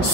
It's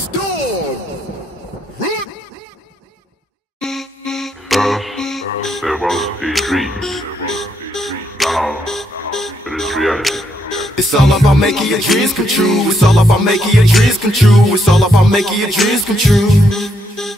all about making your dreams come true. It's all about making your dreams come true. It's all about making your dreams come true.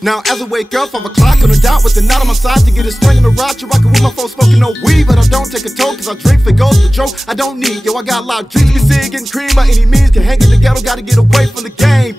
Now, as I wake up, 5 o'clock on the dot with the knot on my side to get a string in the. You rockin' with my phone smoking no weed, but I don't take a toke, cause I drink for goes for Joe. I don't need, yo, I got a lot of dreams to be seeing, getting cream by any means. Can hang in the ghetto, gotta get away from the game.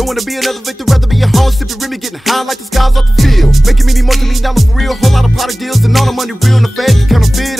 Don't wanna be another victim, rather be at home, sipping Remy, getting high like the skies off the field. Making me multi million dollars for real, whole lot of product deals, and all the money real in the fed.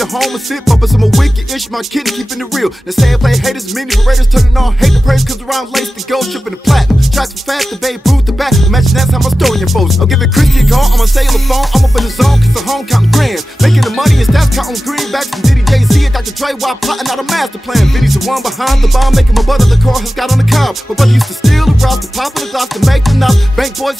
At home and sit, puppets, I'm a wicked ish, my kid, keeping it real. They say I play haters, many Raiders turning on hate the praise, cause around lace the gold, tripping the platinum. Tracks for fast, the Babe Ruth, the back. Imagine that's how my story unfolds. I'll give it Christy a call on my cellular phone. I'm up in the zone, cause I'm home counting grams. Making the money and stats counting greenbacks from Diddy Jay Z and Dr. Dre while plotting out a master plan. Vinnie's the one behind the bomb, making my brother the car has got on the cob. My brother used to steal the routes, to pop in the glass to make the knots. Bank boys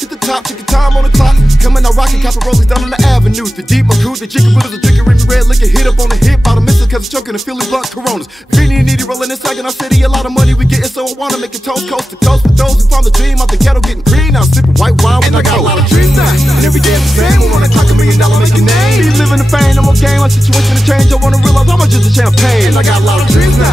hit the top, taking time on the clock. Coming out rocking copper rollies down on the avenue. The deep, my crew, the chicken riddles, the drinking red liquor hit up on the hip. Out of missing cause I'm choking the Philly blunt coronas. Vinnie and Needy rolling inside in our city, a lot of money we getting, so I wanna make it toast coast to coast. For those who found the dream out the ghetto, getting green, now sipping white wine And I got a lot of dreams now. And every day it's the same. I wanna clock a million dollar making name. Be living the fame, I'm okay, my situation to change. I wanna realize I'm just a champagne. And I got a lot of dreams now.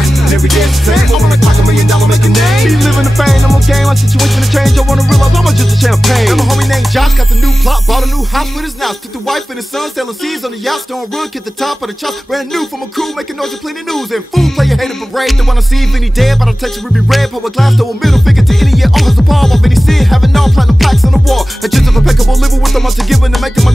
And every day it's the same. I wanna clock a million dollar making Be name. living the fame, I'm okay, my situation to change. I wanna realize I'm just a champagne. And my homie named Josh got the new plot, bought a new house with his now. Took the wife and his son, selling seeds on the yacht, Stormrook at the top of the chop. Brand new from a crew, making noise and plenty news. And food player hater parade. They wanna see Vinnie dead, but I touch a ruby red. Public glass, throw a middle finger to any year. All has a ball, while Vinnie sin, having all platinum plaques on the wall. A just impeccable living with the I'm giving and making my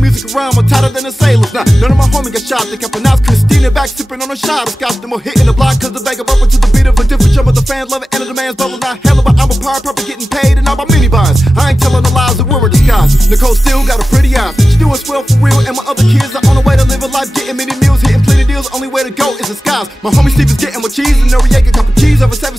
music around. I'm tighter than a sailor's Nah, none of my homies got shot. They kept pronounced Christina back, sipping on a shot. scotch, them more hitting the block, cause the bag of bumper to the beat of a different drum. But the fans love it, and the demands bubble. Not hella, but I'm a power purple getting paid, and all my mini buys. I ain't telling the lies that we're in disguise. Nicole still got a pretty eyes. She doing swell for real, and my other kids are on the way to live a life, getting many meals, hitting plenty deals. Only way to go is the skies. My homie Steve is getting more cheese and Noriega, cup of cheese over seven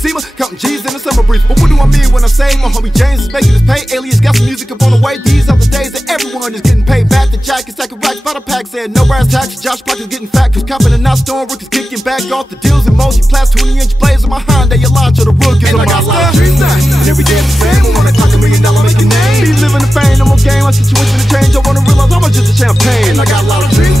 Remy counting G's in the summer breeze. But what do I mean when I say my homie James is making his pay? Alias got some music up on the way. These are the days that everyone is getting paid back. The jack is stacking racks by the pack, saying no brass tacks. Josh Black is getting fat, cause copping and not storm. Rook is kicking back off the deals and multi plats. 20 inch blades on my Honda. Your launch of the rook is And a I got a lot of dreams now. And every day it's the same. I wanna clock a million dollar making Be name. living the fame, I'm okay, my situation to change. I wanna realize I'm just a champagne. And I got a lot of dreams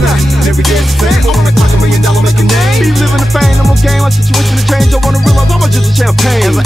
now. And every day it's the same. I wanna clock a million dollar making Be name. living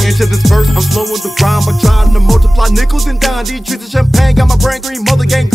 champagne. As I enter this verse, I'm slowing the rhyme by trying to multiply nickels and dimes. These drinks of champagne got my brain green, mother gang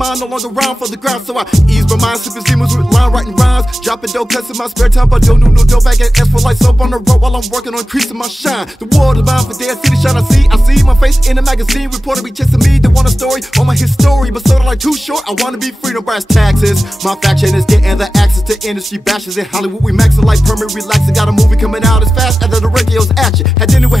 no longer around for the ground, so I ease my mind, sipping demons with line writing rhymes. Dropping dope cuts in my spare time, but don't do no dope. I get S for lights up on the road while I'm working on increasing my shine. The world is mine for their city shine. I see, I see my face in the magazine. Reporter be chasing me, they want a story on my history, but sort of like too short. I wanna be free, no brass taxes. My faction is getting the access to industry bashes in Hollywood. We maxing like permanent relaxing. Got a movie coming out as fast as the radio's action. Had dinner with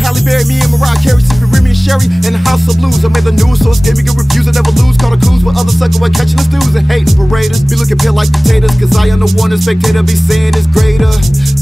Halle Berry, me and Mariah Carey, sipping Remy and Sherry in the House of Blues. I made the news, so it's me good reviews. I never lose. Call the clues with other sucker way catching the stews and hating paraders. Be looking pale like potatoes, cause I am the one the spectator be saying is greater.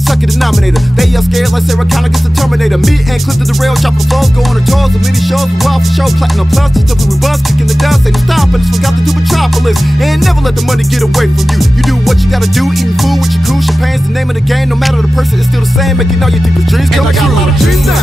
Suck it, denominator. They are scared like Sarah Connor gets the Terminator. Me and Cliff to the rail, dropping flows, going to tours, and many shows, wild for show, platinum plus, just we buzz, kicking the dust, ain't stopping us. Forgot to do Metropolis, and never let the money get away from you. You do what you gotta do, eating food with your crew. Champagne's the name of the game, no matter the person, it's still the same, making all your people's dreams And come I got a lot of true. dreams now.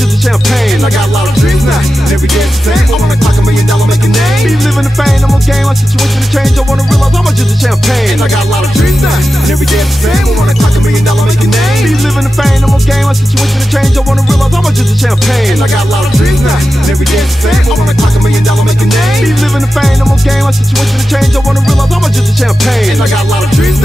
Just a champagne. And I got a lot of dreams now. Every day it's the same. I wanna clock a million dollar making Be name. living the fame, I'm okay, my situation to change. I wanna realize I'm just a champagne. And I got a lot of dreams now. And every day it's the same. I wanna clock a million dollar making Be name. living the fame, I'm okay, my situation to change. I wanna realize I'm just a champagne. And I got a lot of dreams now. And every day it's the same. I wanna clock a million dollar making Be name. living the fame, I'm okay, my situation to change. I wanna realize I'm just a champagne. And I got a lot of dreams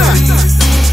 now.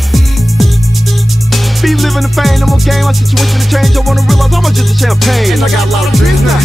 Be living the fame, I'm okay, my situation to change. I wanna realize I'm just a champagne. And I got a lot of dreams now.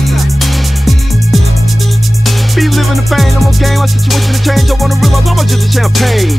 Be living the fame, I'm okay, my situation to change. I wanna realize I'm just a champagne.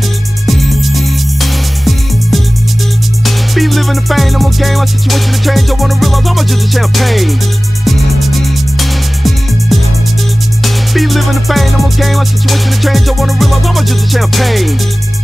Be living the fame, I'm okay, my situation to change. I wanna realize I'm just a champagne. Be living the fame, I'm okay, my situation to change. I wanna realize I'm just a champagne.